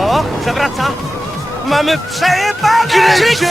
O, przewraca. Mamy przejebane! Krycie!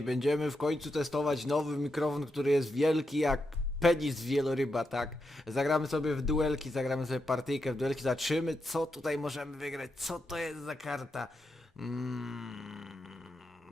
Dzisiaj będziemy w końcu testować nowy mikrofon, który jest wielki jak penis wieloryba, tak? Zagramy sobie w duelki, zagramy sobie partyjkę w duelki, zobaczymy co tutaj możemy wygrać, co to jest za karta. Mm,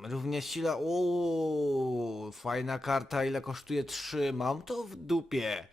równie sila, uuu, fajna karta, ile kosztuje 3, mam to w dupie.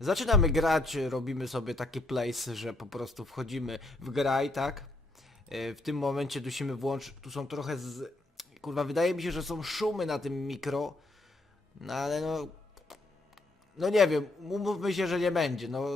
Zaczynamy grać, robimy sobie taki place, że po prostu wchodzimy w graj, tak? E, W tym momencie dusimy włącz, tu są trochę z... Kurwa, wydaje mi się, że są szumy na tym mikro, no ale no... No nie wiem, umówmy się, że nie będzie, no...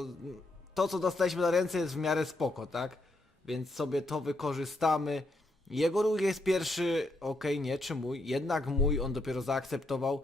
To co dostaliśmy na ręce jest w miarę spoko, tak? Więc sobie to wykorzystamy. Jego ruch jest pierwszy, okej, nie, czy mój, jednak mój, on dopiero zaakceptował.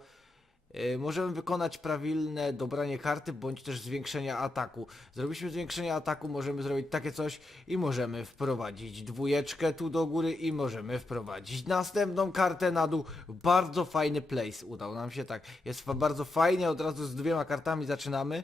Yy, możemy wykonać prawilne dobranie karty, bądź też zwiększenia ataku. Zrobiliśmy zwiększenie ataku, możemy zrobić takie coś i możemy wprowadzić dwójeczkę tu do góry i możemy wprowadzić następną kartę na dół. Bardzo fajny place udał nam się tak. Jest bardzo fajnie, od razu z dwiema kartami zaczynamy.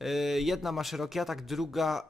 Yy, jedna ma szeroki atak, druga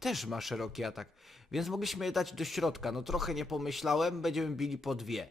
też ma szeroki atak, więc mogliśmy je dać do środka. No trochę nie pomyślałem, będziemy bili po dwie.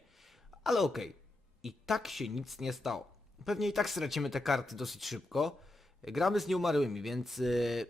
Ale okej. I tak się nic nie stało. Pewnie i tak stracimy te karty dosyć szybko. Gramy z nieumarłymi, więc yy,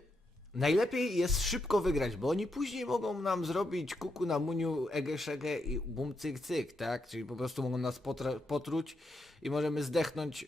najlepiej jest szybko wygrać, bo oni później mogą nam zrobić kuku na muniu, ege szege i bum cyk cyk, tak? Czyli po prostu mogą nas potruć i możemy zdechnąć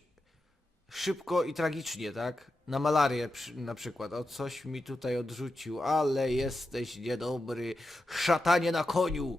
szybko i tragicznie, tak? Na malarię przy, na przykład. O, coś mi tutaj odrzucił, ale jesteś niedobry. Szatanie na koniu!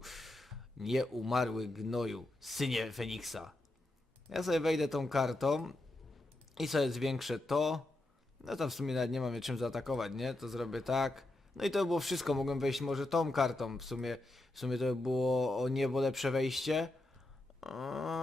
Nieumarły gnoju, synie Feniksa. Ja sobie wejdę tą kartą i sobie zwiększę to. No to w sumie nawet nie mamy czym zaatakować, nie? To zrobię tak. No i to by było wszystko. Mogłem wejść może tą kartą. W sumie, w sumie to by było o niebo lepsze wejście. O,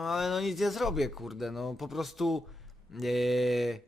Ale no nic nie zrobię, kurde. No po prostu... Eee,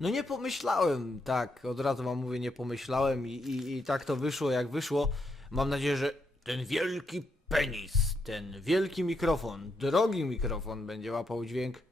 no nie pomyślałem, tak, od razu wam mówię, nie pomyślałem i, i, i tak to wyszło jak wyszło. Mam nadzieję, że ten wielki penis, ten wielki mikrofon, drogi mikrofon będzie łapał dźwięk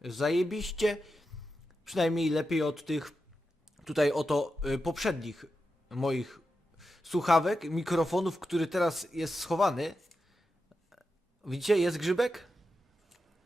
zajebiście, przynajmniej lepiej od tych tutaj oto y, poprzednich moich słuchawek, mikrofonów, który teraz jest schowany. Widzicie, jest grzybek?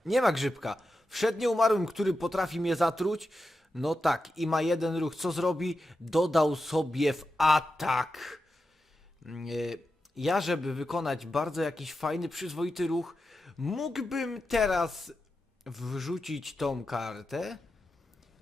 Nie ma grzybka. Wszedł nieumarłym, który potrafi mnie zatruć. No tak, i ma jeden ruch. Co zrobi? Dodał sobie w atak. E, Ja, żeby wykonać bardzo jakiś fajny, przyzwoity ruch, mógłbym teraz wrzucić tą kartę,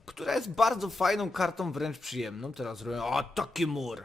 która jest bardzo fajną kartą, wręcz przyjemną. Teraz zrobię, o, taki mur.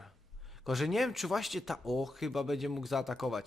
Tylko, że nie wiem, czy właśnie ta... O, chyba będzie mógł zaatakować.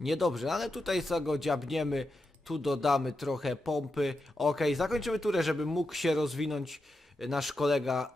Niedobrze, ale tutaj sobie go dziabniemy. Tu dodamy trochę pompy. Okej, zakończymy turę, żeby mógł się rozwinąć nasz kolega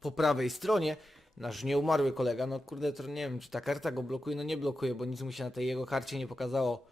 po prawej stronie. Nasz nieumarły kolega. No kurde, to nie wiem, czy ta karta go blokuje. No nie blokuje, bo nic mu się na tej jego karcie nie pokazało.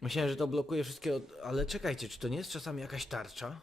Myślałem, że to blokuje wszystkie... od- Ale czekajcie, czy to nie jest czasami jakaś tarcza?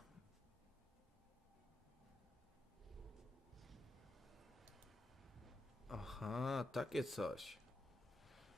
Aha, takie coś.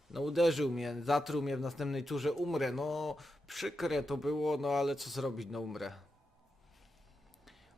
No uderzył mnie, zatruł mnie w następnej turze, umrę. No przykre to było, no ale co zrobić, no umrę.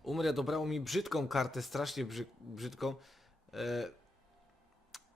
Umrę, dobrało mi brzydką kartę, strasznie brzy brzydką. E...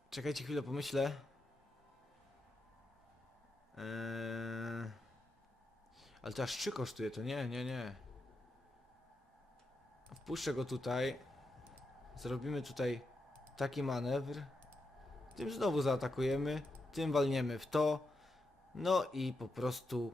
Czekajcie chwilę, pomyślę. Eee... Ale to aż 3 kosztuje, to nie, nie, nie. Wpuszczę go tutaj. Zrobimy tutaj taki manewr. Tym znowu zaatakujemy. Tym walniemy w to. No i po prostu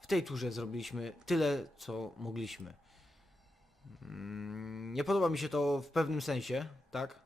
w tej turze zrobiliśmy tyle, co mogliśmy. Mm, Nie podoba mi się to w pewnym sensie, tak?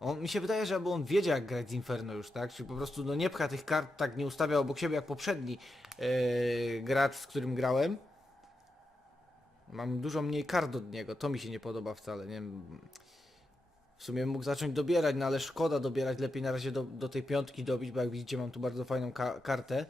On, mi się wydaje, że jakby on wiedział jak grać z Inferno już, tak? Czyli po prostu no nie pcha tych kart, tak nie ustawia obok siebie jak poprzedni yy, gracz, z którym grałem. Mam dużo mniej kart od niego, to mi się nie podoba wcale, nie wiem. W sumie mógł zacząć dobierać, no ale szkoda dobierać, lepiej na razie do, do tej piątki dobić, bo jak widzicie mam tu bardzo fajną ka kartę.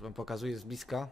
wam pokazuję z bliska.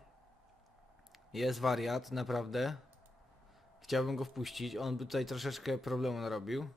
Jest wariat, naprawdę. Chciałbym go wpuścić. On by tutaj troszeczkę problemu narobił.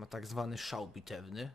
Ma tak zwany szał bitewny.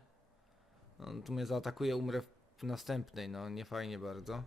On tu mnie zaatakuje, umrę w następnej, no nie fajnie bardzo.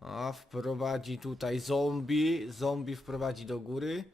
A, wprowadzi tutaj zombie, zombie wprowadzi do góry.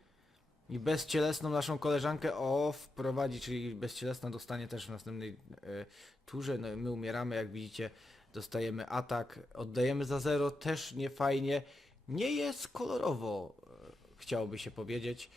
I bezcielesną naszą koleżankę, o, wprowadzi, czyli bezcielesna dostanie też w następnej e, turze. No i my umieramy, jak widzicie, dostajemy atak, oddajemy za zero, też nie fajnie. Nie jest kolorowo, e, chciałoby się powiedzieć.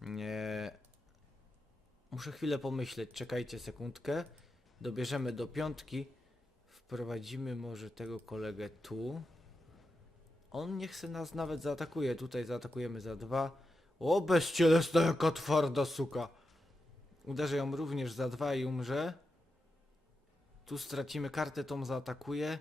Nie. Muszę chwilę pomyśleć, czekajcie sekundkę. Dobierzemy do piątki. Wprowadzimy może tego kolegę tu. On nie chce nas nawet zaatakuje. Tutaj zaatakujemy za dwa. O, bezcielesna jaka twarda suka. Uderzę ją również za dwa i umrze. Tu stracimy kartę, tą zaatakuje.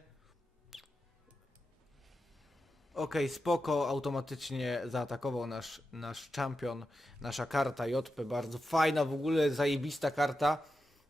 Okej, spoko, automatycznie zaatakował nasz, nasz champion, nasza karta JP, bardzo fajna, w ogóle zajebista karta.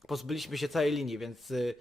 Pozbyliśmy się całej linii, więc y,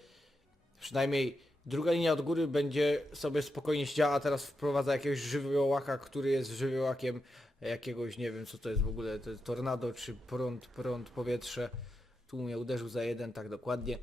przynajmniej druga linia od góry będzie sobie spokojnie siedziała, a teraz wprowadza jakiegoś żywiołaka, który jest żywiołakiem jakiegoś, nie wiem co to jest w ogóle, to jest tornado czy prąd, prąd, powietrze. Tu mnie uderzył za jeden, tak dokładnie.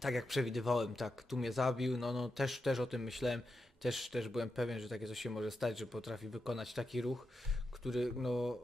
Tak jak przewidywałem, tak, tu mnie zabił, no, no też, też o tym myślałem, też, też byłem pewien, że takie coś się może stać, że potrafi wykonać taki ruch, który, no,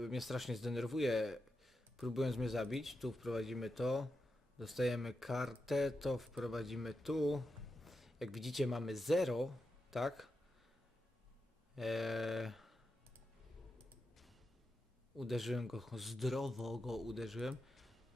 yy, mnie strasznie zdenerwuje, próbując mnie zabić. Tu wprowadzimy to, dostajemy kartę, to wprowadzimy tu. Jak widzicie mamy 0, tak? Eee, uderzyłem go, zdrowo go uderzyłem.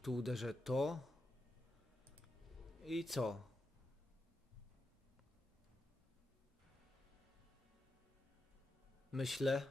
Tu uderzę to. I co? Myślę.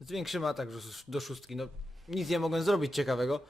Zwiększymy atak do, szóstki. No, nic nie mogłem zrobić ciekawego.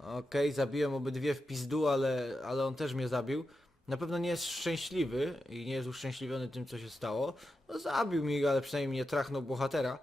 Okej, zabiłem obydwie w pizdu, ale, ale on też mnie zabił. Na pewno nie jest szczęśliwy i nie jest uszczęśliwiony tym, co się stało. No, zabił mi, ale przynajmniej nie trachnął bohatera.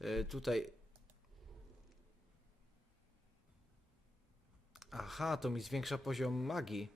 Yy, tutaj Aha, to mi zwiększa poziom magii.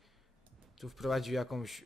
Tu wprowadził jakąś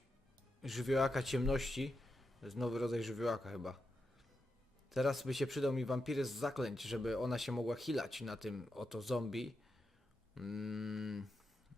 żywiołaka ciemności. To jest nowy rodzaj żywiołaka chyba. Teraz by się przydał mi wampirys zaklęć, żeby ona się mogła healać na tym oto zombie. Mm,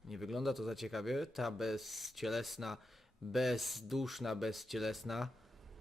nie wygląda to za ciekawie. Ta bezcielesna, bezduszna, bezcielesna.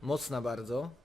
Mocna bardzo.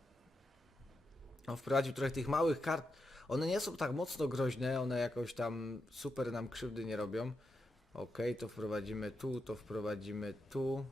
On wprowadził trochę tych małych kart. One nie są tak mocno groźne, one jakoś tam super nam krzywdy nie robią. Ok, to wprowadzimy tu, to wprowadzimy tu.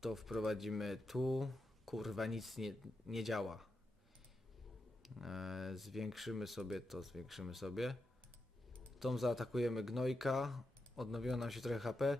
To wprowadzimy tu. Kurwa, nic nie, nie działa. E, zwiększymy sobie to, zwiększymy sobie. Tą zaatakujemy gnojka. Odnowiło nam się trochę HP.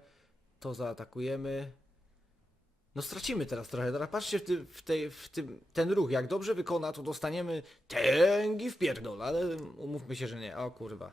To zaatakujemy. No stracimy teraz trochę. Teraz patrzcie w, ty, w, tej, w tym, ten ruch. Jak dobrze wykona, to dostaniemy tęgi w pierdol, ale umówmy się, że nie. O kurwa.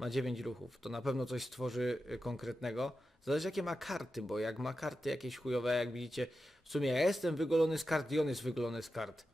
Ma 9 ruchów. To na pewno coś stworzy y, konkretnego. Zależy jakie ma karty, bo jak ma karty jakieś chujowe, jak widzicie, w sumie ja jestem wygolony z kart i on jest wygolony z kart.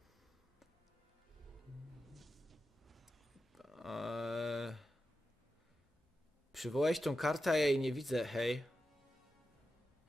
Eee... Przywołałeś tą kartę, a ja jej nie widzę, hej. Nie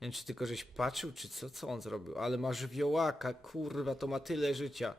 wiem, czy tylko żeś patrzył, czy co, co on zrobił, ale ma żywiołaka, kurwa, to ma tyle życia.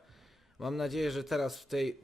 Mam nadzieję, że teraz w tej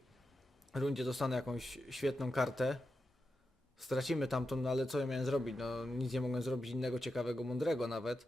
rundzie dostanę jakąś świetną kartę. Stracimy tamtą, no ale co ja miałem zrobić? No nic nie mogłem zrobić innego ciekawego, mądrego nawet.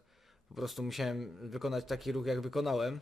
Po prostu musiałem wykonać taki ruch, jak wykonałem.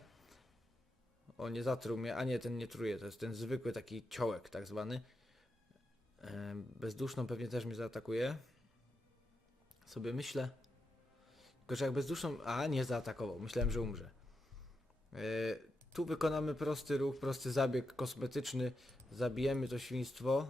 O, nie zatruł mnie, a nie, ten nie truje, to jest ten zwykły taki ciołek, tak zwany. Bezduszną pewnie też mnie zaatakuje. Sobie myślę. Tylko, że jak bezduszną... A, nie zaatakował. Myślałem, że umrze. E, tu wykonamy prosty ruch, prosty zabieg kosmetyczny. Zabijemy to świństwo.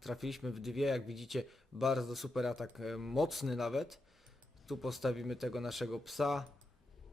Trafiliśmy w dwie, jak widzicie, bardzo super atak, e, mocny nawet. Tu postawimy tego naszego psa.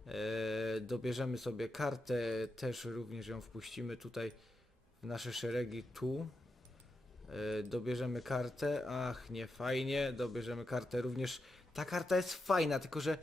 E, dobierzemy sobie kartę, też również ją wpuścimy tutaj w nasze szeregi tu. E, dobierzemy kartę, ach nie fajnie, dobierzemy kartę również. Ta karta jest fajna, tylko że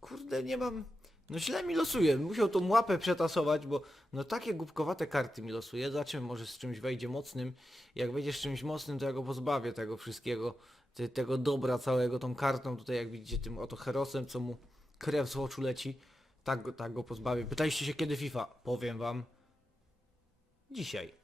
kurde nie mam No źle mi losuje, musiał tą łapę przetasować, bo no takie głupkowate karty mi losuje. Zobaczymy, może z czymś wejdzie mocnym. Jak wejdzie z czymś mocnym, to ja go pozbawię tego wszystkiego, te, tego dobra całego, tą kartą tutaj, jak widzicie, tym oto herosem, co mu krew z oczu leci. Tak go, tak go pozbawię. Pytaliście się kiedy FIFA? Powiem wam. Dzisiaj.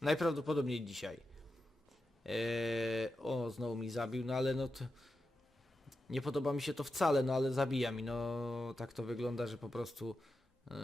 Najprawdopodobniej dzisiaj. Eee, o, znowu mi zabił, no ale no to... Nie podoba mi się to wcale, no ale zabija mi. No tak to wygląda, że po prostu yy,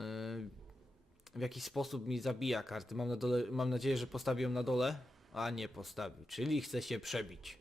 w jakiś sposób mi zabija karty. Mam, na dole, mam nadzieję, że postawię ją na dole, a nie postawił. Czyli chce się przebić.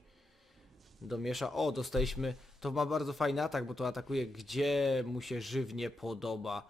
Domiesza. O, dostaliśmy. To ma bardzo fajny atak, bo to atakuje gdzie mu się żywnie podoba.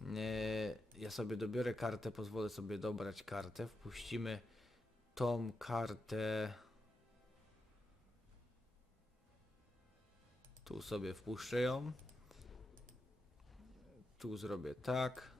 Yy, ja sobie dobiorę kartę, pozwolę sobie dobrać kartę. Wpuścimy tą kartę. Tu sobie wpuszczę ją. Tu zrobię tak.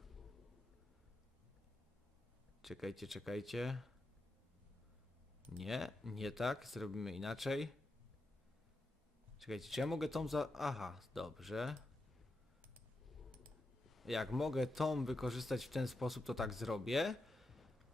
Czekajcie, czekajcie. Nie, nie tak. Zrobimy inaczej. Czekajcie, czy ja mogę tą za... Aha, dobrze. Jak mogę tą wykorzystać w ten sposób, to tak zrobię.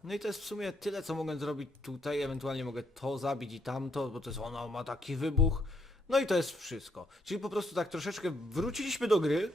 No i to jest w sumie tyle, co mogę zrobić tutaj. Ewentualnie mogę to zabić i tamto, bo to jest ona ma taki wybuch. No i to jest wszystko. Czyli po prostu tak troszeczkę wróciliśmy do gry.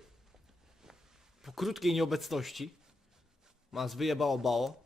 Po krótkiej nieobecności. Mas wyjebało bało.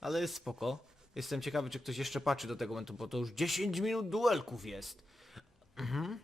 Ale jest spoko. Jestem ciekawy, czy ktoś jeszcze patrzy do tego momentu, bo to już 10 minut duelków jest. Mhm.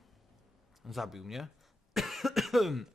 Zabił mnie.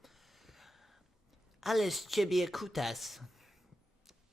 Ale z ciebie kutas.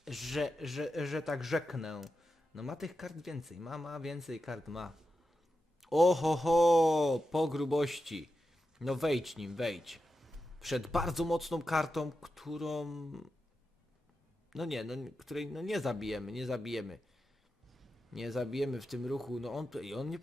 Że, że, że tak rzeknę. No ma tych kart więcej. Ma, ma więcej kart, ma. Oho, ho, po grubości. No wejdź nim, wejdź. Przed bardzo mocną kartą, którą... No nie, no której no nie zabijemy, nie zabijemy. Nie zabijemy w tym ruchu, no on... I on nie...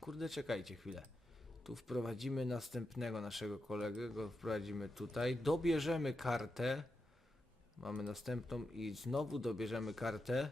Kurde, czekajcie chwilę. Tu wprowadzimy następnego naszego kolegę, go wprowadzimy tutaj. Dobierzemy kartę. Mamy następną i znowu dobierzemy kartę.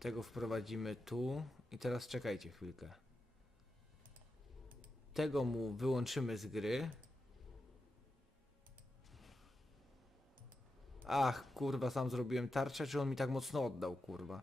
Tego wprowadzimy tu. I teraz czekajcie chwilkę. Tego mu wyłączymy z gry. Ach, kurwa, sam zrobiłem tarczę, czy on mi tak mocno oddał, kurwa.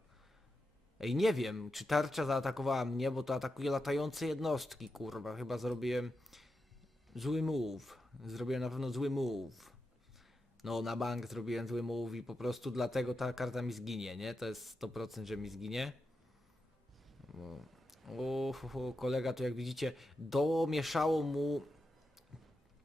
Ej, nie wiem, czy tarcza zaatakowała mnie, bo to atakuje latające jednostki, kurwa. Chyba zrobiłem zły move. Zrobiłem na pewno zły move. No, na bank zrobiłem zły move i po prostu dlatego ta karta mi zginie, nie? To jest 100%, że mi zginie. O, hu, hu, kolega tu jak widzicie domieszało mu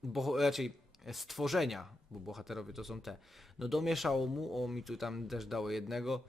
bo raczej stworzenia, bo bohaterowie to są te. No domieszało mu, o mi tu tam też dało jednego.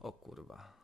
O kurwa.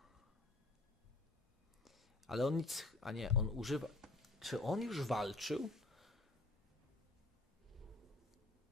Ale on nic, a nie, on używa. Czy on już walczył?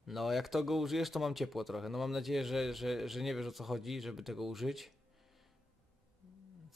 No, jak to go użyjesz, to mam ciepło trochę. No mam nadzieję, że, że, że nie wiesz o co chodzi, żeby tego użyć.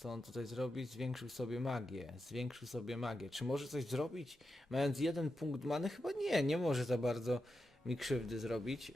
Co on tutaj zrobi? Zwiększył sobie magię. Zwiększył sobie magię. Czy może coś zrobić? Mając jeden punkt many? Chyba nie, nie może za bardzo mi krzywdy zrobić.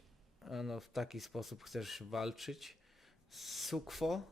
No, w taki sposób chcesz walczyć. Sukwo?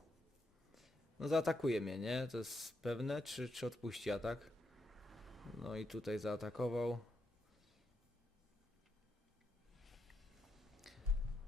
No zaatakuje mnie, nie? To jest pewne, czy, czy odpuści atak? No i tutaj zaatakował.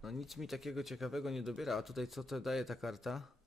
No nic mi takiego ciekawego nie dobiera, a tutaj co to daje ta karta?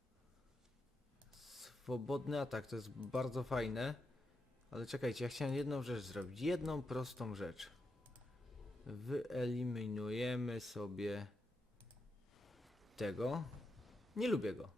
Swobodny atak, to jest bardzo fajne. Ale czekajcie, ja chciałem jedną rzecz zrobić. Jedną prostą rzecz. Wyeliminujemy sobie tego. Nie lubię go.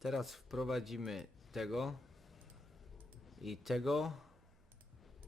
Teraz wprowadzimy tego i tego.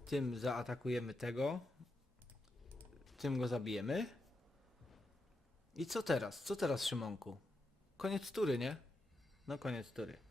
Tym zaatakujemy tego. Tym go zabijemy. I co teraz? Co teraz, Szymonku? Koniec tury, nie? No koniec tury.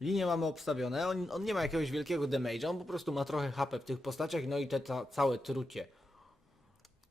Linie mamy obstawione, on, on nie ma jakiegoś wielkiego damage'a, on po prostu ma trochę HP w tych postaciach, no i te ca całe trucie.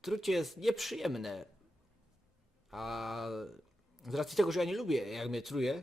Trucie jest nieprzyjemne. A z racji tego, że ja nie lubię, jak mnie truje,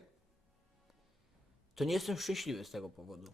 to nie jestem szczęśliwy z tego powodu.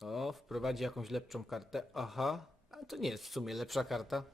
O, wprowadzi jakąś lepszą kartę. Aha, to nie jest w sumie lepsza karta.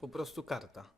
Po prostu karta.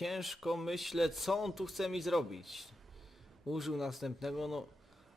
Ciężko myślę, co on tu chce mi zrobić. Użył następnego, no...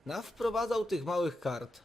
Nawprowadzał tych małych kart.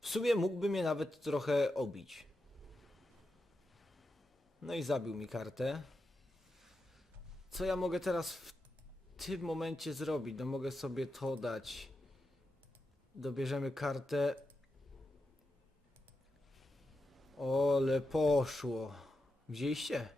W sumie mógłby mnie nawet trochę obić. No i zabił mi kartę. Co ja mogę teraz w tym momencie zrobić? No mogę sobie to dać. Dobierzemy kartę. Ole poszło. Widzieliście?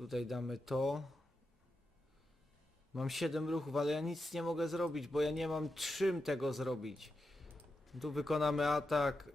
Tutaj damy to. Mam 7 ruchów, ale ja nic nie mogę zrobić, bo ja nie mam czym tego zrobić. Tu wykonamy atak.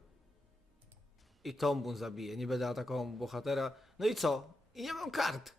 I Tombun zabije. Nie będę atakował bohatera. No i co? I nie mam kart.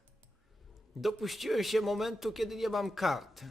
Dopuściłem się momentu, kiedy nie mam kart.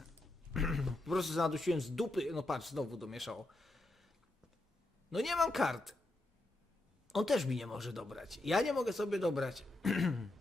po prostu zadusiłem z dupy. No patrz, znowu domieszało. No nie mam kart. On też mi nie może dobrać. Ja nie mogę sobie dobrać.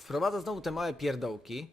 Wprowadza znowu te małe pierdołki.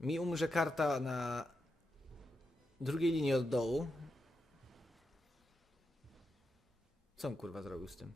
Mi umrze karta na drugiej linii od dołu. Co on kurwa zrobił z tym?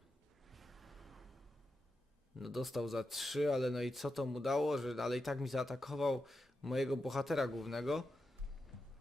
No dostał za 3, ale no i co to mu dało, że ale i tak mi zaatakował mojego bohatera głównego.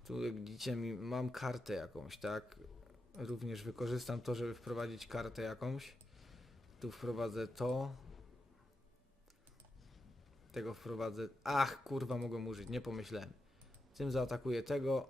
Tu jak widzicie mi mam kartę jakąś, tak? Również wykorzystam to, żeby wprowadzić kartę jakąś. Tu wprowadzę to. Tego wprowadzę. Ach, kurwa, mogłem użyć, nie pomyślałem. Tym zaatakuję tego.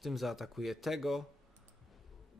Tym zaatakuję tego.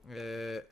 Eee,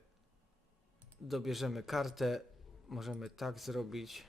dobierzemy kartę. Możemy tak zrobić.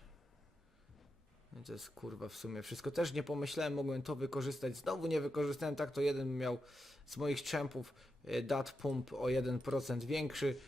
To jest kurwa w sumie wszystko. Też nie pomyślałem, mogłem to wykorzystać. Znowu nie wykorzystałem, tak to jeden miał z moich czempów e, dat pump o 1% większy.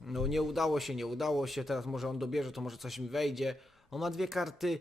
No nie udało się, nie udało się. Teraz może on dobierze, to może coś mi wejdzie. On ma dwie karty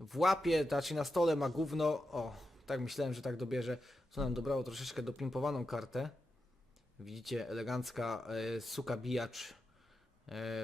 w łapie, znaczy na stole ma gówno. O, tak myślałem, że tak dobierze. Co nam dobrało troszeczkę dopimpowaną kartę. Widzicie, elegancka e, suka bijacz e,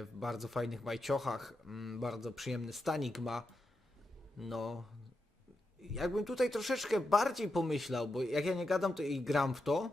w bardzo fajnych majciochach. Mm, bardzo przyjemny stanik ma. No, jakbym tutaj troszeczkę bardziej pomyślał, bo jak ja nie gadam to i gram w to,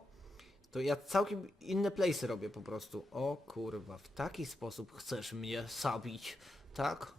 to ja całkiem inne playsy robię po prostu. O kurwa, w taki sposób chcesz mnie sabić, tak?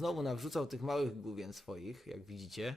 Znowu nawrzucał tych małych główien swoich, jak widzicie.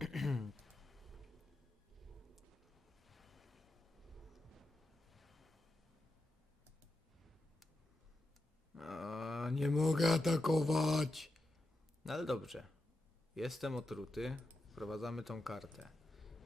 A, nie mogę atakować. No ale dobrze. Jestem otruty. Wprowadzamy tą kartę.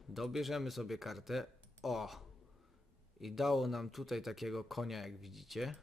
Dobierzemy sobie kartę. O! I dało nam tutaj takiego konia, jak widzicie.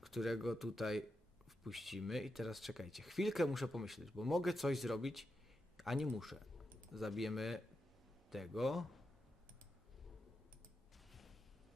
Którego tutaj wpuścimy. I teraz czekajcie. Chwilkę muszę pomyśleć, bo mogę coś zrobić, a nie muszę. Zabijemy tego.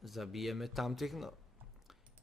Zabijemy tamtych, no.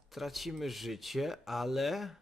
Tracimy życie, ale...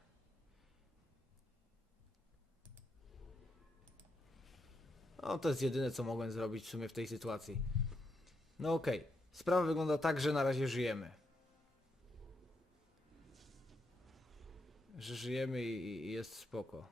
No to jest jedyne co mogłem zrobić w sumie w tej sytuacji. No okej. Sprawa wygląda tak, że na razie żyjemy. Że żyjemy i, i jest spoko.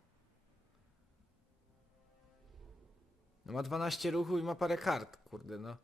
No ma 12 ruchów i ma parę kart, kurde no.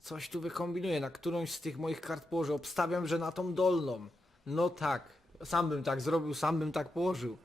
Coś tu wykombinuję, na którąś z tych moich kart położę. Obstawiam, że na tą dolną. No tak. Sam bym tak zrobił, sam bym tak położył.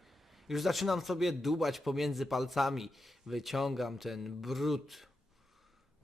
Już zaczynam sobie dubać pomiędzy palcami. Wyciągam ten brud.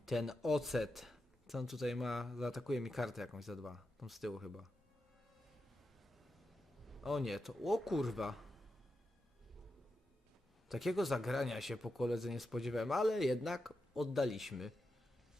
Ten ocet. Co on tutaj ma? Zaatakuje mi kartę jakąś za dwa. Tą z tyłu chyba. O nie, to... O kurwa. Takiego zagrania się po koledze nie spodziewałem, ale jednak oddaliśmy.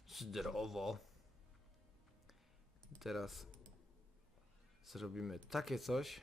Zdrowo. Teraz zrobimy takie coś.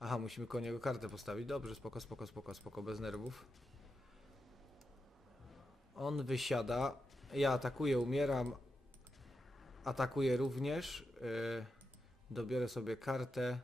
Aha, musimy koło niego kartę postawić. Dobrze, spoko, spoko, spoko, spoko, bez nerwów. On wysiada. Ja atakuję, umieram. Atakuję również. Yy, dobiorę sobie kartę.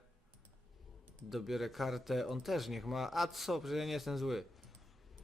Dobiorę kartę. On też niech ma. A co? Przecież ja nie jestem zły.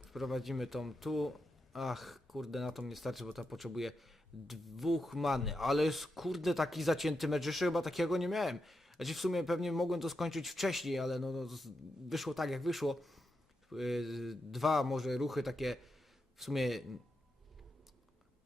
Wprowadzimy tą tu. Ach, kurde, na to nie starczy, bo ta potrzebuje dwóch many. Ale jest, kurde, taki zacięty mecz. Jeszcze chyba takiego nie miałem. Znaczy w sumie pewnie mogłem to skończyć wcześniej, ale no, no wyszło tak jak wyszło. Yy, Dwa może ruchy takie w sumie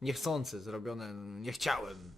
niechcące zrobione, nie chciałem.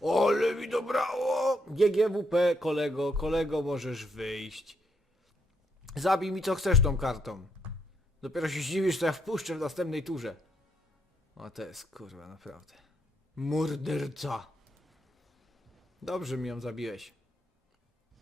Ole mi dobrało! GGWP, kolego, kolego możesz wyjść. Zabij mi co chcesz tą kartą. Dopiero się zdziwisz, to ja wpuszczę w następnej turze. O, to jest kurwa, naprawdę. Morderca. Dobrze mi ją zabiłeś.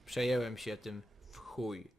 Przejęłem się tym w chuj.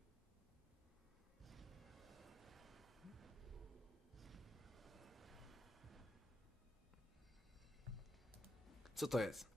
Co to jest?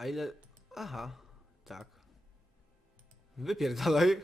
A ile... Aha, tak. Wypierdalaj.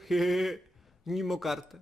Nimo kartę.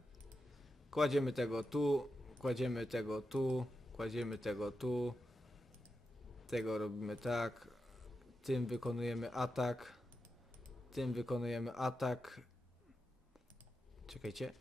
Kładziemy tego tu, kładziemy tego tu, kładziemy tego tu. Tego robimy tak. Tym wykonujemy atak. Tym wykonujemy atak. Czekajcie.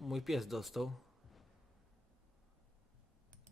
Mój pies dostał.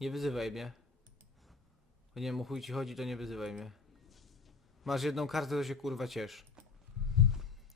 Nie wyzywaj mnie. O nie wiem, chuj ci chodzi, to nie wyzywaj mnie. Masz jedną kartę, to się kurwa ciesz.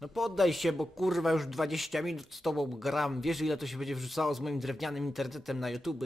No poddaj się, bo kurwa już 20 minut z tobą gram. Wiesz ile to się będzie wrzucało z moim drewnianym internetem na YouTube?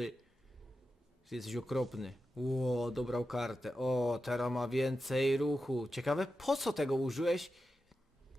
Ty jesteś okropny. Ło, dobrał kartę. O, teraz ma więcej ruchu. Ciekawe, po co tego użyłeś?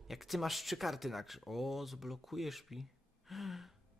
Jak ty masz trzy karty na. O, zablokujesz mi.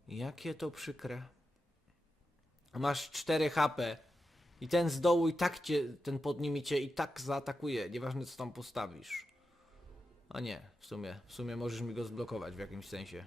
Jakie to przykre. Masz 4 HP. I ten z dołu i tak cię, ten pod nimi cię i tak zaatakuje. Nieważne co tam postawisz. A nie, w sumie, w sumie możesz mi go zblokować w jakimś sensie.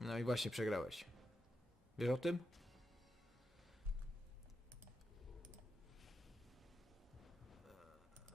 No i właśnie przegrałeś. Wiesz o tym?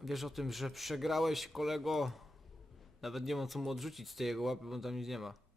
Wiesz o tym, że przegrałeś, kolego? Nawet nie mam co mu odrzucić z tej jego łapy, bo tam nic nie ma.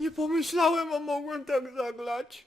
Nie pomyślałem, a mogłem tak zaglać.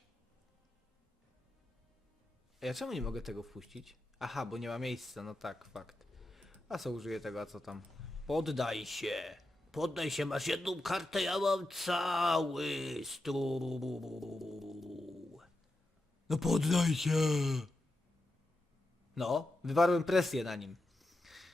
Ja czemu nie mogę tego wpuścić? Aha, bo nie ma miejsca, no tak, fakt. A co użyję tego, a co tam? Poddaj się! Poddaj się, masz jedną kartę, ja mam cały stół. No poddaj się! No, wywarłem presję na nim.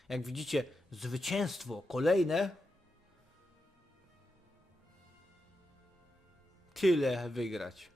Jak widzicie, zwycięstwo kolejne. Tyle wygrać.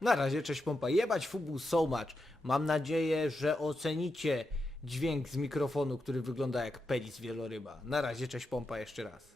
Na razie, cześć pompa. Jebać fubu so much. Mam nadzieję, że ocenicie dźwięk z mikrofonu, który wygląda jak penis wieloryba. Na razie, cześć pompa jeszcze raz.